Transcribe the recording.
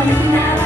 one now.